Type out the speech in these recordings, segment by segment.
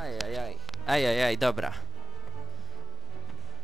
Ajajaj. Ajajaj, dobra.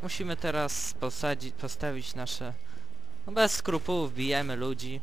Musimy teraz posadzić, postawić nasze... No bez skrupułów bijemy ludzi.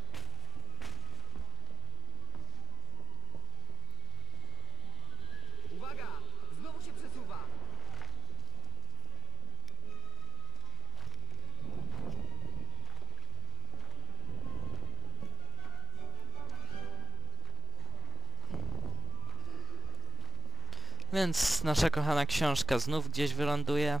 Więc nasza kochana książka znów gdzieś wyląduje.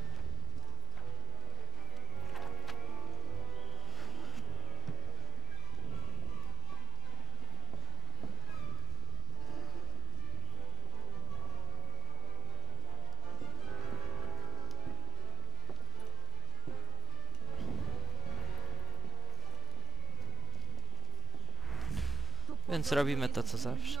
Więc robimy to co zawsze.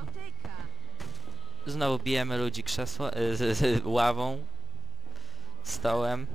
Znowu bijemy ludzi krzesło, y, z, z, ławą, stołem,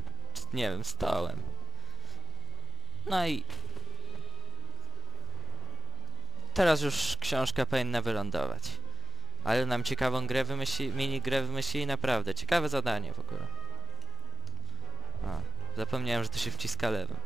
nie wiem, stołem. No i teraz już książka powinna wylądować. Ale nam ciekawą grę wymyśli, mini grę wymyślili naprawdę. Ciekawe zadanie w ogóle. A, zapomniałem, że to się wciska lewym.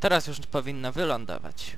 Teraz już powinno wylądować.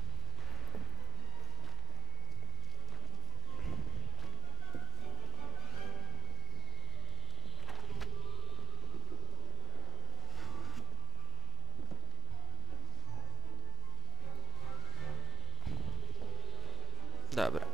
Dobra.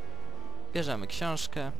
Bierzemy książkę.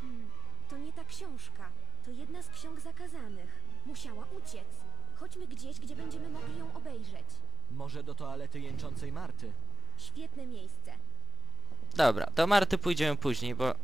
Hmm, To nie ta książka. To jedna z ksiąg zakazanych. Musiała uciec. Chodźmy gdzieś, gdzie będziemy mogli ją obejrzeć. Może do toalety jęczącej Marty. Świetne miejsce. Dobra, do Marty pójdziemy później, bo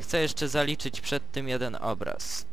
chcę jeszcze zaliczyć przed tym jeden obraz.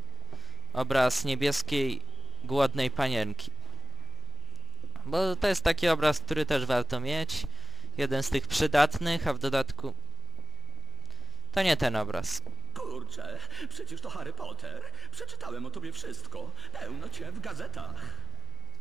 Obraz niebieskiej, głodnej panienki. Bo to jest taki obraz, który też warto mieć. Jeden z tych przydatnych, a w dodatku... To nie ten obraz. Kurczę, przecież to Harry Potter. Przeczytałem o tobie wszystko. Pełno cię w gazetach.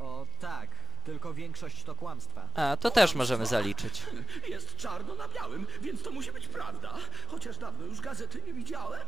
O tak, tylko większość to kłamstwa. A, to też możemy zaliczyć. Jest czarno na białym, więc to musi być prawda. Chociaż dawno już gazety nie widziałem.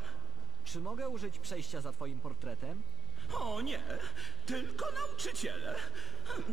Czy mogę użyć przejścia za twoim portretem? O nie, tylko nauczyciele.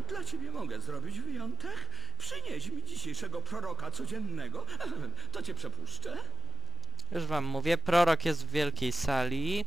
Dla ciebie mogę zrobić wyjątek. Przynieś mi dzisiejszego proroka codziennego, to cię przepuszczę. Już wam mówię, prorok jest w wielkiej sali.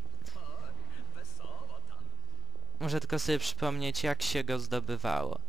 Muszę tylko sobie przypomnieć, jak się go zdobywało.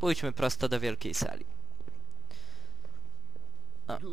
Pójdźmy prosto do wielkiej sali. Nauce.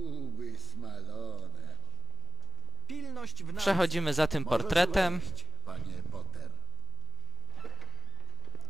Przechodzimy za tym portretem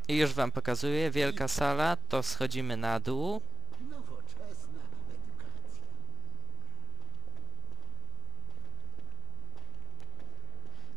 i już wam pokazuję, wielka sala, to schodzimy na dół.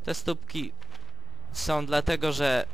Te stópki są dlatego, że...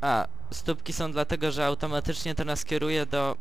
A, stópki są dlatego, że automatycznie to nas kieruje do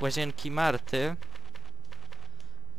łazienki Marty.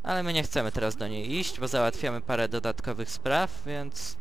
Ale my nie chcemy teraz do niej iść, bo załatwiamy parę dodatkowych spraw, więc...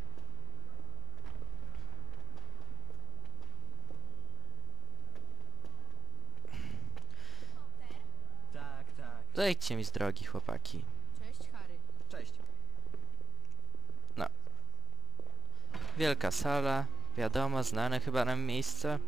Tak, tak. Zejdźcie mi z drogi, chłopaki. Cześć, Harry. Cześć. Wielka sala, wiadomo, znane chyba nam miejsce.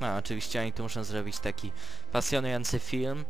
No, oczywiście oni tu muszą zrobić taki pasjonujący film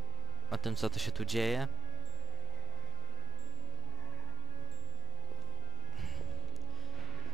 o tym, co to się tu dzieje.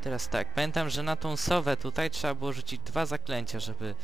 Teraz tak, pamiętam, że na tą sowę tutaj trzeba było rzucić dwa zaklęcia, żeby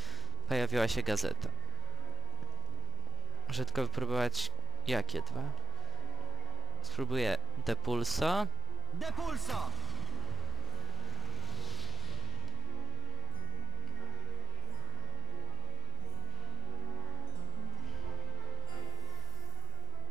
pojawiła się gazeta. Muszę tylko wypróbować jakie dwa. Spróbuję Depulso. Depulso!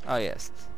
O, jest.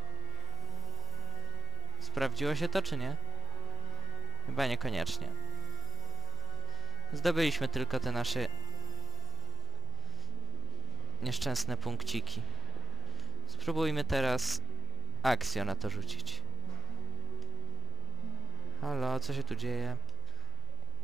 Sprawdziło się to, czy nie? Chyba niekoniecznie. Zdobyliśmy tylko te nasze nieszczęsne punkciki. Spróbujmy teraz akcję na to rzucić. Halo, co się tu dzieje?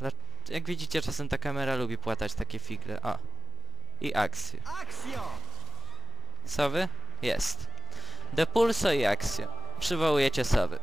Dla... Jak widzicie, czasem ta kamera lubi płatać takie figle. O. I akcję. Akcjo! Sowy? Jest. Depulso i akcja. Przywołujecie sowy.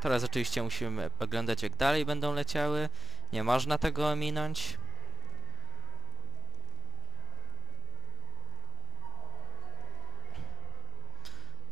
Teraz oczywiście musimy oglądać jak dalej będą leciały. Nie można tego ominąć.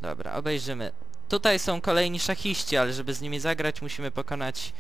Dobra, obejrzymy. Tutaj są kolejni szachiści, ale żeby z nimi zagrać musimy pokonać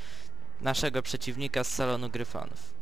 naszego przeciwnika z salonu gryfonów.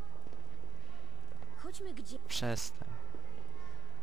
Chodźmy gdzie... Przestań.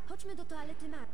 Chodźmy do toalety Mar.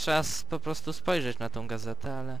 Trzeba po prostu spojrzeć na tą gazetę, ale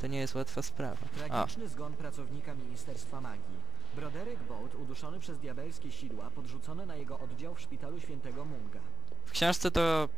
to nie jest łatwa sprawa. Tragiczny zgon pracownika Ministerstwa Magii. Broderick Bolt uduszony przez diabelskie sidła, podrzucony na jego oddział w szpitalu świętego Munga. w książce to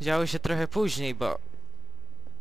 działo się trochę później, bo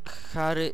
Harry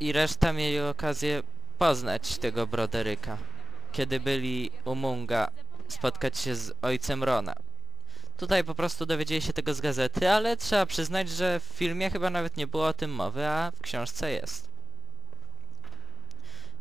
i reszta mieli okazję poznać tego Broderyka, kiedy byli u Munga spotkać się z ojcem Rona. Tutaj po prostu dowiedzieli się tego z gazety, ale trzeba przyznać, że w filmie chyba nawet nie było o tym mowy, a w książce jest.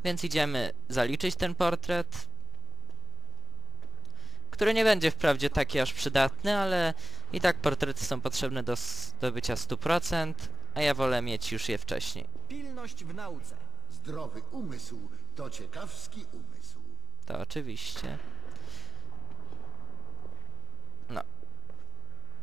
Więc idziemy zaliczyć ten portret, który nie będzie wprawdzie taki aż przydatny, ale i tak portrety są potrzebne do zdobycia 100%, a ja wolę mieć już je wcześniej. Pilność w nauce. Zdrowy umysł to ciekawski umysł. To oczywiście. No.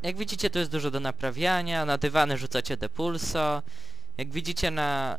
Jak widzicie, tu jest dużo do naprawiania. Na dywany rzucacie depulso. Jak widzicie na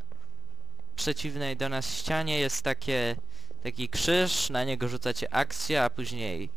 przeciwnej do nas ścianie jest takie taki krzyż, na niego rzucacie akcję, a później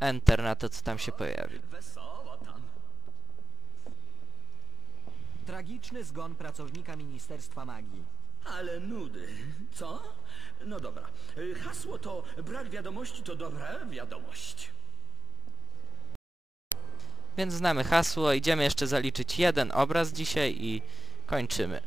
enter na to, co tam się pojawi. Wesoło tam. Tragiczny zgon pracownika Ministerstwa Magii. Ale nudy. Co? No dobra. Y, Hasło to brak wiadomości to dobra wiadomość. Więc znamy hasło, idziemy jeszcze zaliczyć jeden obraz dzisiaj i kończymy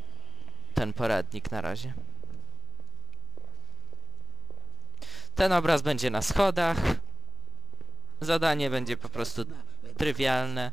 ten poradnik na razie. Ten obraz będzie na schodach. Zadanie będzie po prostu trywialne.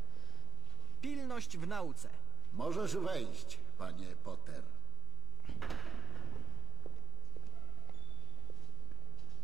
Pilność w nauce. Możesz wejść, panie Potter.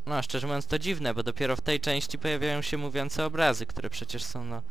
No, szczerze mówiąc to dziwne, bo dopiero w tej części pojawiają się mówiące obrazy, które przecież są no...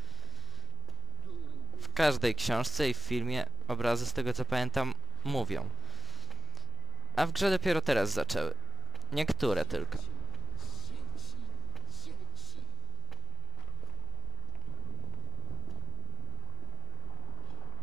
W każdej książce i w filmie obrazy, z tego co pamiętam, mówią. A w grze dopiero teraz zaczęły. Niektóre tylko.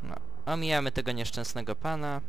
No, omijamy tego nieszczęsnego pana.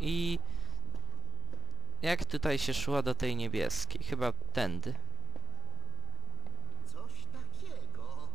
I... Jak tutaj się szło do tej niebieskiej? Chyba tędy. Coś takiego.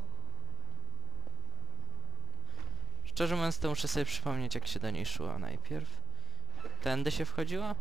Szczerze mówiąc, to muszę sobie przypomnieć, jak się do niej szło najpierw. Tędy się wchodziło?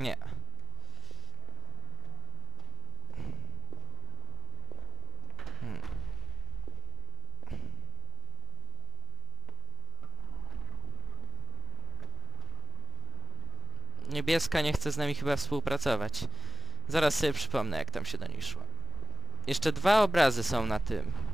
Nie. Hmm. Niebieska nie chce z nami chyba współpracować. Zaraz sobie przypomnę, jak tam się do niej szło. Jeszcze dwa obrazy są na tym.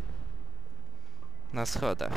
Na schodach.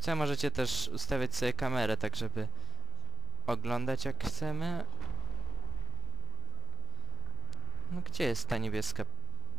Co możecie też ustawiać sobie kamerę, tak żeby oglądać jak chcemy. No gdzie jest ta niebieska?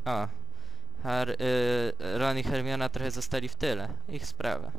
O. Har y Ron i Hermiona trochę zostali w tyle. Ich sprawa.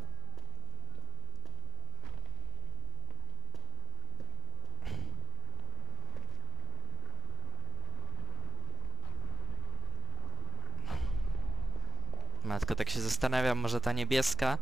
Matko, tak się zastanawiam, może ta niebieska.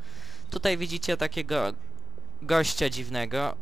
Tutaj widzicie takiego gościa dziwnego.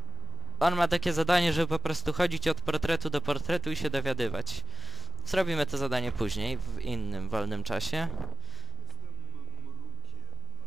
On ma takie zadanie, żeby po prostu chodzić od portretu do portretu i się dowiadywać. Zrobimy to zadanie później, w innym wolnym czasie. mrukiem.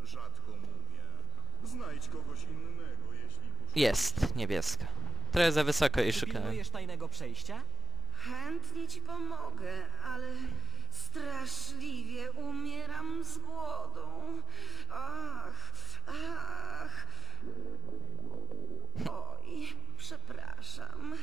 Rzadko mówię. Znajdź kogoś innego, jeśli Jest, niebieska. Trochę za wysoko i szukałem. Chętnie ci pomogę, ale straszliwie umieram z głodu. Ach, ach. Oj, przepraszam.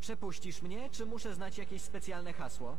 Przepuścisz mnie, czy muszę znać jakieś specjalne hasło?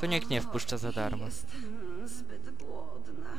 Tu nikt nie wpuszcza za darmo. Jestem zbyt głodna.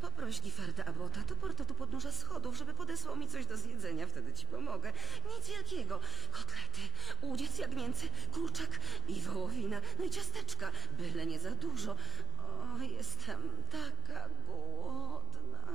Poproś Gifarda Abota, to porto tu podnóża schodów, żeby podesłał mi coś do zjedzenia, wtedy ci pomogę. Nic wielkiego. Kotlety, udziec jagnięcy, kurczak i wołowina, no i ciasteczka, byle nie za dużo. O, jestem taka głodna.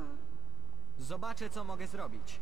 Zobaczę, co mogę zrobić.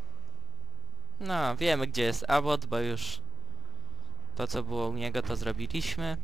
No, wiemy gdzie jest Abbott, bo już to co było u niego to zrobiliśmy.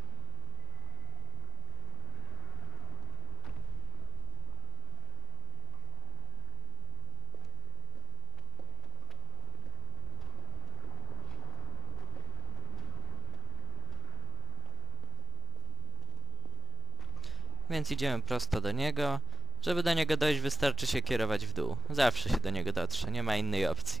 Więc idziemy prosto do niego. Żeby do niego dojść wystarczy się kierować w dół. Zawsze się do niego dotrze, nie ma innej opcji.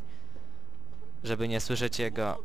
Żeby nie słyszeć jego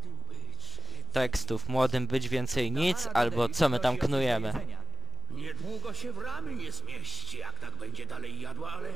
tekstów młodym być więcej nic, albo co my tam knujemy. Niedługo się w ramy nie zmieści, jak tak będzie dalej jadła, ale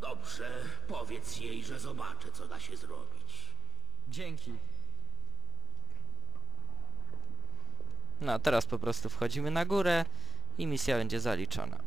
dobrze, powiedz jej, że zobaczę, co da się zrobić. Dzięki. No, teraz po prostu wchodzimy na górę i misja będzie zaliczona.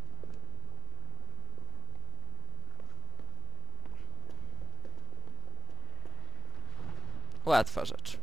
Łatwa rzecz.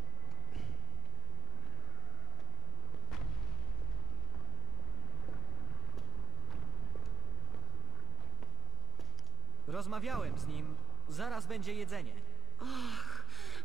Rozmawiałem z nim. Zaraz będzie jedzenie. Och,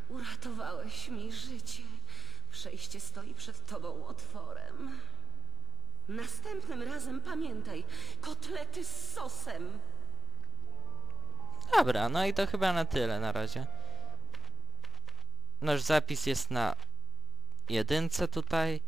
uratowałeś mi życie. Przejście stoi przed tobą otworem. Następnym razem pamiętaj, kotlety z sosem. Dobra, no i to chyba na tyle na razie. Nasz zapis jest na jedynce tutaj.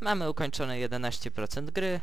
Mamy ukończone 11% gry.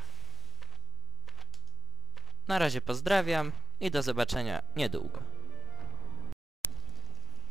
Na razie pozdrawiam i do zobaczenia niedługo.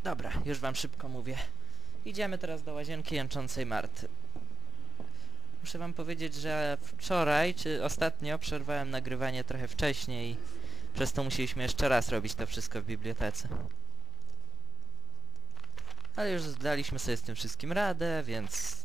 Dobra, już wam szybko mówię. Idziemy teraz do łazienki jęczącej Marty. Muszę wam powiedzieć, że wczoraj, czy ostatnio, przerwałem nagrywanie trochę wcześniej. Przez to musieliśmy jeszcze raz robić to wszystko w bibliotece. Ale już zdaliśmy sobie z tym wszystkim radę, więc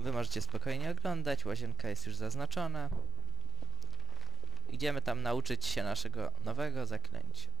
wy możecie spokojnie oglądać. Łazienka jest już zaznaczona. Idziemy tam nauczyć się naszego nowego zaklęcia.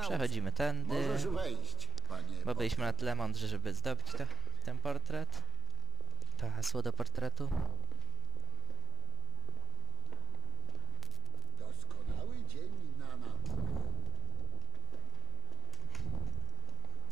Przechodzimy tędy, Możesz wejść, panie. bo byliśmy na tyle mądrzy, żeby zdobyć to, ten portret. To hasło do portretu. Doskonały dzień na naukę.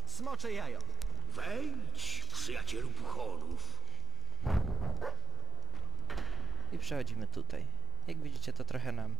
Smocze jajo. Wejdź, przyjacielu puchorów. I przechodzimy tutaj. Jak widzicie, to trochę nam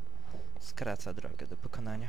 skraca drogę do pokonania.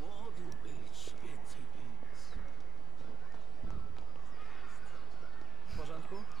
Głodu być, więcej nic. Porządku?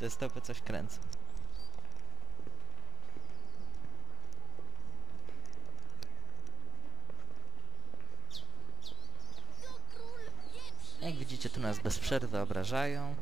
Te stopy coś kręcą. Jak widzicie, tu nas bez przerwy obrażają.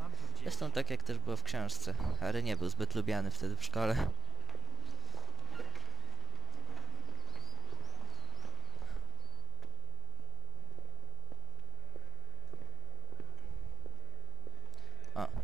Zresztą tak jak też było w książce. Harry nie był zbyt lubiany wtedy w szkole.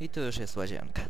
I tu już jest łazienka.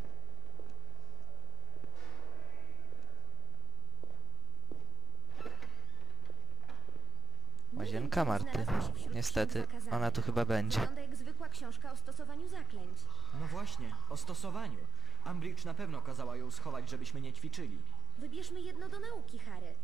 Łazienka Marty. Niestety, ona tu chyba będzie. Wygląda jak zwykła książka o stosowaniu zaklęć. No właśnie, o stosowaniu. Umbridge na pewno kazała ją schować, żebyśmy nie ćwiczyli. Wybierzmy jedno do nauki, Harry.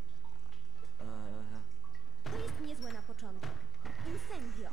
Eee, To jest niezłe na początek. Incendio.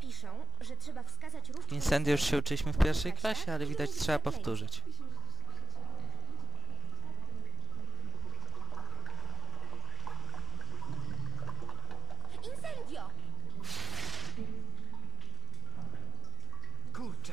Piszą, że trzeba wskazać różdżką... Incendiusz się uczyliśmy w pierwszej klasie, ale widać trzeba powtórzyć. Incendio! Kurczę.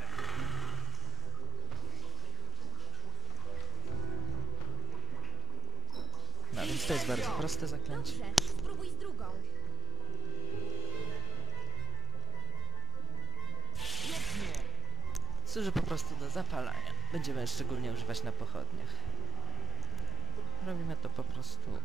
No więc to jest bardzo proste zaklęcie. Dobrze, Służy po prostu do zapalania. Będziemy szczególnie używać na pochodniach. Robimy to po prostu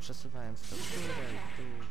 przesuwając to w górę i dół.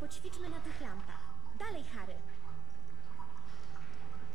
Poćwiczmy na tych lampach. Dalej, Harry.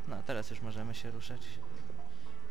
No, teraz już możemy się ruszać.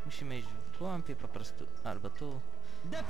Musimy iść w głąb i po prostu albo tu na... Jak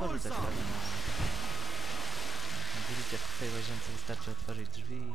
widzicie, w tej łazience wystarczy otworzyć drzwi.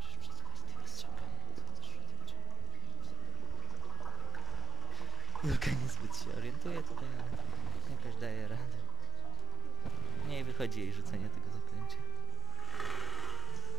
Przecież przez kwestię wystrzału. Co też rzucać? Julka niezbyt się orientuje tutaj, ale jakoś daje radę. Nie wychodzi jej rzucenie tego zaklęcia.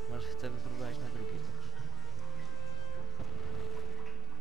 Może chce wypróbować na drugiej.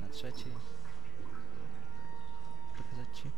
Na trzeciej. Pokazać ci?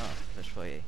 O, weszło jej.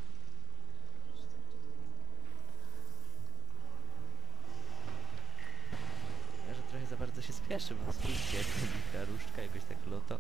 Ja, że trochę za bardzo się spieszy, bo spójrzcie jak ta różdżka jakoś tak loto.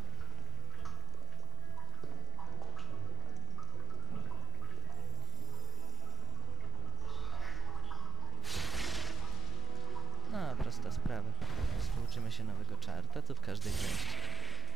To w każdej części.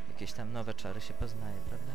Jakieś tam nowe czary się poznaje, prawda?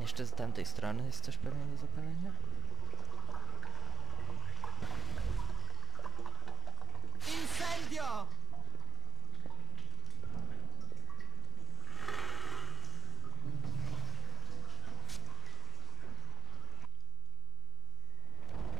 Jeszcze z tamtej strony jest coś pewnie do zapalenia? Incendio!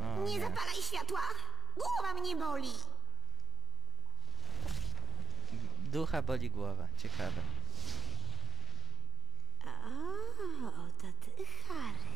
O, Nie zapalaj światła! Głowa mnie boli! Ducha boli głowa. Ciekawe. O, to ty, Harry.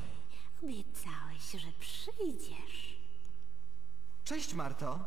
Obiecałeś, że przyjdziesz. Cześć, Marto.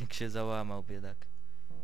Jak się załamał biedak.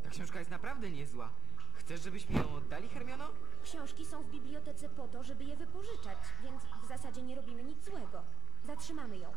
Ta książka jest naprawdę niezła. Chcesz, żebyśmy ją oddali, Hermiono? Książki są w bibliotece po to, żeby je wypożyczać, więc w zasadzie nie robimy nic złego. Zatrzymamy ją.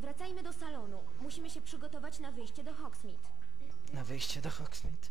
Wracajmy do salonu. Musimy się przygotować na wyjście do Hogsmeade. Na wyjście do Hogsmeade.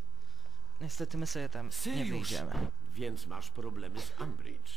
Niestety my sobie tam nie Syriusz! wyjdziemy. Więc masz problemy z Umbridge.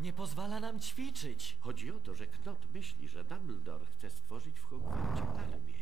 Nie pozwala nam ćwiczyć. Chodzi o to, że Knot myśli, że Dumbledore chce stworzyć w Hogwarcie armię.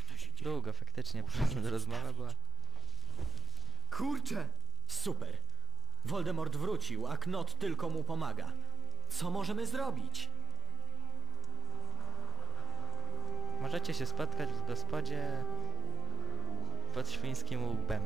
Kto się dzieje? Długo faktycznie rozmowa była. Kurczę! Super. Voldemort wrócił, a Knot tylko mu pomaga. Co możemy zrobić? Możecie się spotkać w gospodzie pod świńskim łbem.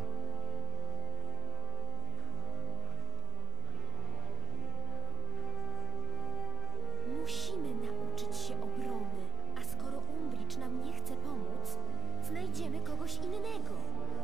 Musimy nauczyć się obrony, a skoro Umbridge nam nie chce pomóc, znajdziemy kogoś innego.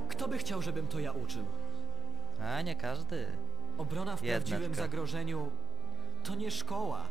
Kto by chciał, żebym to ja uczył? A, nie każdy. Obrona w Jedna prawdziwym zagrożeniu to nie szkoła.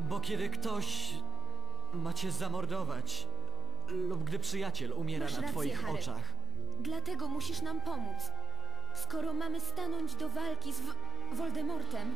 Bo kiedy ktoś ma cię zamordować lub gdy przyjaciel umiera Masz na rację, twoich Harry. oczach, Dlatego musisz nam pomóc. Skoro mamy stanąć do walki z w Voldemortem,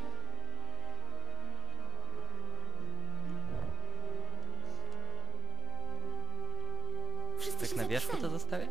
wszyscy Tak się na wierzchu to zapisali. zostawię?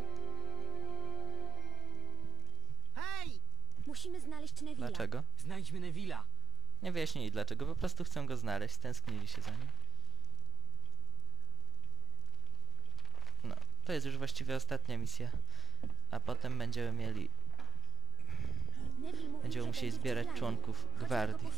Musimy znaleźć Neville'a. Dlaczego? Znajdźmy Neville'a. Nie wyjaśnili dlaczego, po prostu chcą go znaleźć, stęsknili się za nim. No, to jest już właściwie ostatnia misja. A potem będziemy mieli... Będziemy musieli zbierać członków gwardii.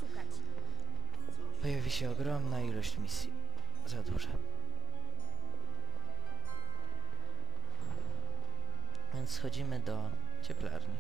Pojawi się ogromna ilość misji. Za duża. Więc schodzimy do cieplarni.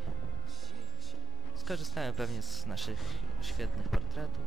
Skorzystamy pewnie z naszych świetnych portretów.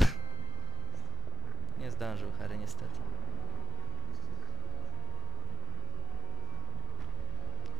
Nie zdążył Harry niestety.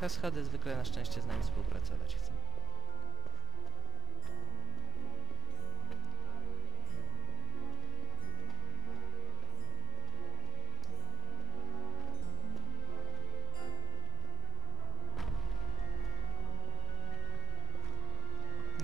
Te schody zwykle na szczęście z nami współpracować chcą.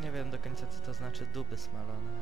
Nie wiem do końca co to znaczy duby smalone,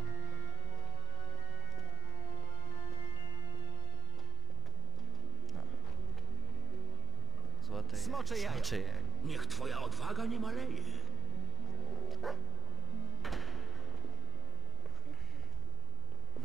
Smocze jajo. Smocze jajo. Niech twoja odwaga nie maleje.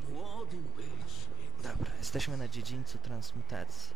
Młody być. Dobra, jesteśmy na dziedzińcu transmutacji.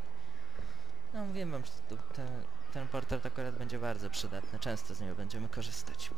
No mówiłem wam, że tu, ten, ten portret akurat będzie bardzo przydatny. Często z niego będziemy korzystać.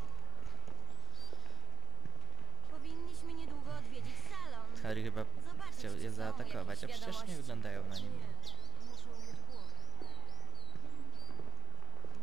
Powinniśmy niedługo odwiedzić salon. Harry chyba Zobaczyć, chciał czy je są zaatakować, a jakieś przecież nie wiadomości. wyglądają na nim. Muszę umyć głowę.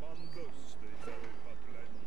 Mam dość tej całej papleni.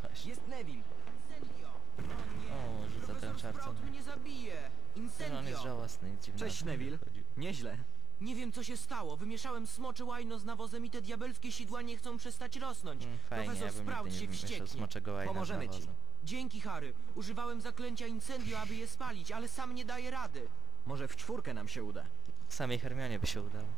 Właśnie. Jest Neville. Incendio. O nie. O, rzuca Profesor tęczarcą. Sprout mnie zabije. On jest Incendio. żałosny. Cześć, Neville. Nieźle. Nie wiem co się stało. Wymieszałem smocze łajno z nawozem i te diabelskie sidła nie chcą przestać rosnąć. Mm, Fajnie, Profesor Sprout nie się wymieszał wścieknie. smoczego łajna z Pomożemy ci. nawozem. Dzięki Harry. Używałem zaklęcia Incendio, aby je spalić, ale sam nie daję rady. Może w czwórkę nam się uda. Samej Hermionie by się udało.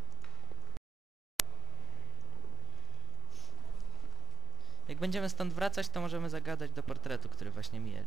Jak będziemy stąd wracać, to możemy zagadać do portretu, który właśnie. Będzie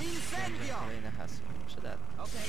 Incendio! kolejne hasło. Przydatne. Okej,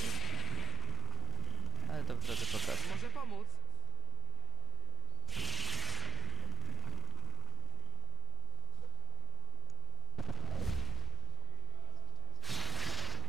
Ale to w drodze po prostu. może pomóc.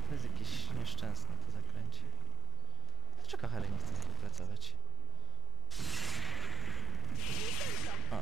To jest jakieś nieszczęsne to zaklęcie. Dlaczego Harry nie chce współpracować? O.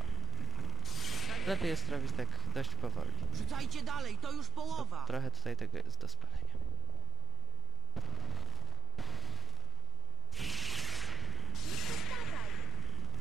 Lepiej jest robić tak dość powoli. Rzucajcie dalej, to już połowa. Trochę tutaj tego jest do spalenia.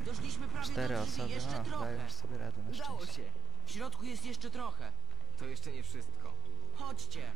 Doszliśmy prawie Cztery do drzwi, osoby, jeszcze no, trochę. dajesz sobie radę na Udało szczęście. się. W środku jest jeszcze trochę. To jeszcze nie wszystko. Chodźcie.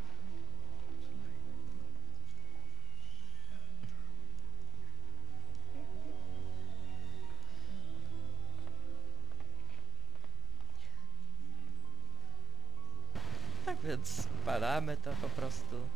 Tak więc spalamy to po prostu.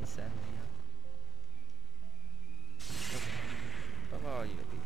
Incendio. Powoli. Lepiej.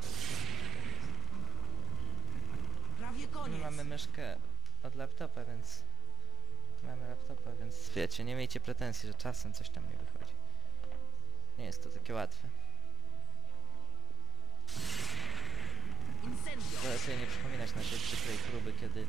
Prawie My koniec. mamy myszkę od laptopa, więc... Mamy laptopa, więc wiecie, nie miejcie pretensji, że czasem coś tam nie wychodzi. Nie jest to takie łatwe. Incendio. Sobie nie przypominać naszej przykrej próby, kiedy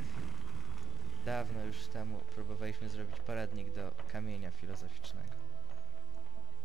dawno już temu próbowaliśmy zrobić poradnik do kamienia filozoficznego.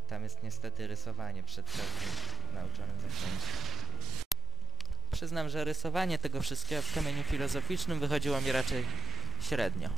Tam jest niestety rysowanie przed każdym nauczonym zaklęciem. Przyznam, że rysowanie tego wszystkiego w kamieniu filozoficznym wychodziło mi raczej średnio.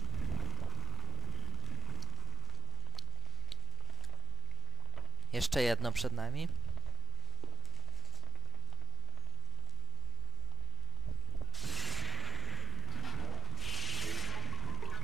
Jeszcze jedno przed nami.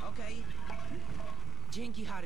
Okej.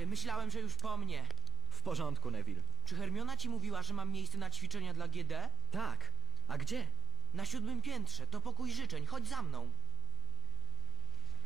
Myślałem, że już po mnie. W porządku, Neville. Czy Hermiona ci mówiła, że mam miejsce na ćwiczenia dla GD? Tak. A gdzie? Na siódmym piętrze, to pokój życzeń, chodź za mną.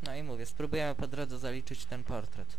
No i mówię, spróbujemy po drodze zaliczyć ten portret.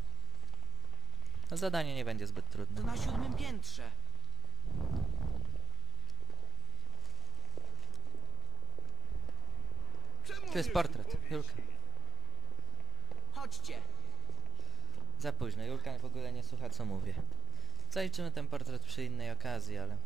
No zadanie nie będzie zbyt trudne. To na siódmym piętrze. Czemu Tu jest portret? Julka. Chodźcie. Za późno, Julka w ogóle nie słucha co mówię. Zaliczymy ten portret przy innej okazji, ale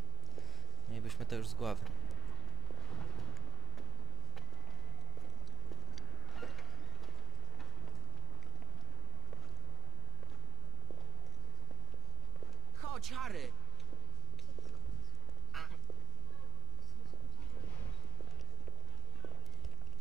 mielibyśmy to już z głowy. Chodź, Harry.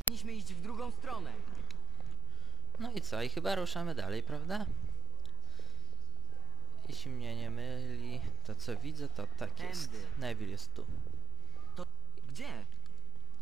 Powinniśmy iść w drugą stronę. No i co? I chyba ruszamy dalej, prawda? Jeśli mnie nie myli, to co widzę, to tak jest. Tędy. Neville jest tu. Gdzie?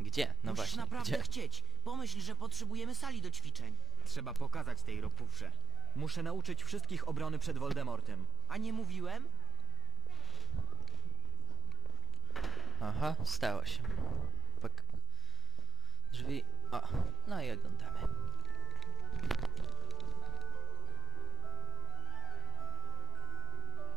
Gdzie? No Musisz właśnie, naprawdę gdzie? chcieć. Pomyśl, że potrzebujemy sali do ćwiczeń. Trzeba pokazać tej ropówrze. Muszę nauczyć wszystkich obrony przed Voldemortem. A nie mówiłem? Aha, stało się. Pok drzwi... O, no i oglądamy.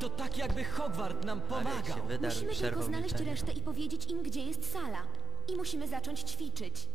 To tak jakby Hogwart nam pomagał. się wydarł Musimy przerwał tylko znaleźć milczenie. resztę i powiedzieć im, gdzie jest sala. I musimy zacząć ćwiczyć.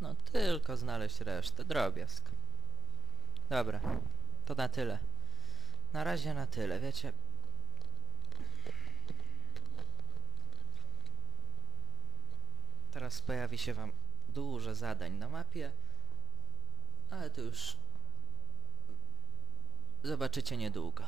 No tylko znaleźć resztę. Drobiazg. Dobra. To na tyle. Na razie na tyle, wiecie. Teraz pojawi się wam dużo zadań na mapie. Ale to już... Zobaczycie niedługo.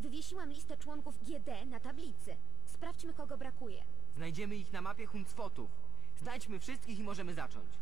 Wywiesiłam listę członków GD na tablicy. Sprawdźmy, kogo brakuje. Znajdziemy ich na mapie Huncwotów. Znajdźmy wszystkich i możemy zacząć.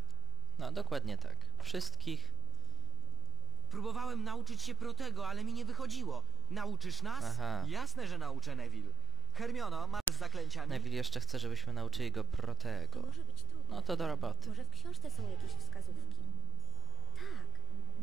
No dokładnie tak. Wszystkich. Próbowałem nauczyć się Protego, ale mi nie wychodziło. Nauczysz nas? Aha. Jasne, że nauczę Neville. Hermiono, masz z zaklęciami? Neville jeszcze chce, żebyśmy nauczyli go protego. To może być trudne. No to do roboty. Może w książce są jakieś wskazówki.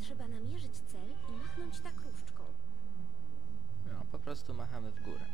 Trzeba namierzyć cel i machnąć tak różdżką. No, po prostu machamy w górę.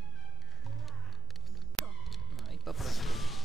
No i po prostu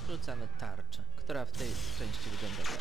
rzucamy tarczę, która w tej części wygląda tak.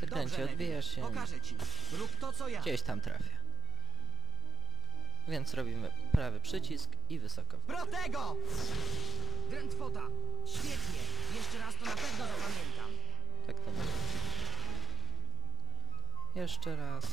Zaklęcie Dobrze, odbija Neville. się, Pokażę ci. Rób to, co ja. gdzieś tam trafia. Więc robimy prawy przycisk i wysoko. Protego! Drętwota. Świetnie. Jeszcze raz to na pewno zapamiętam. Tak to może. Jeszcze raz.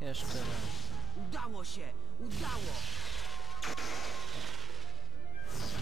Jeszcze raz. Udało się! Udało!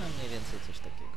No mniej więcej coś takiego.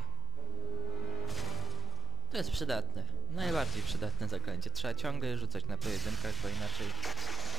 To jest przydatne. Najbardziej przydatne zaklęcie. Trzeba ciągle je rzucać na pojedynkach, bo inaczej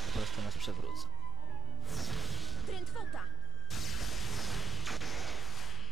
po prostu nas przewrócą. Drętwota!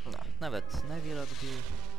No, nawet Neville odbił,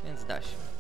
więc da się.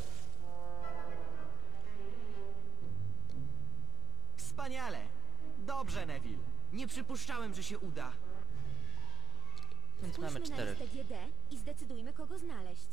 Wspaniale. Dobrze, Neville. Nie przypuszczałem, że się uda. Więc mamy Spójrzmy na czterech. listę GD i zdecydujmy, kogo znaleźć.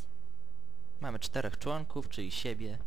Mamy czterech członków, czyli siebie.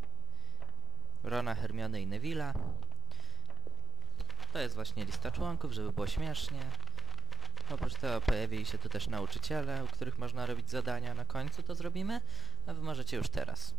Rona, Hermione i Neville'a. To jest właśnie lista członków, żeby było śmiesznie. Oprócz tego pojawili się tu też nauczyciele, u których można robić zadania na końcu, to zrobimy, a wy możecie już teraz.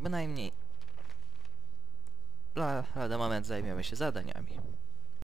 Bynajmniej lada moment zajmiemy się zadaniami.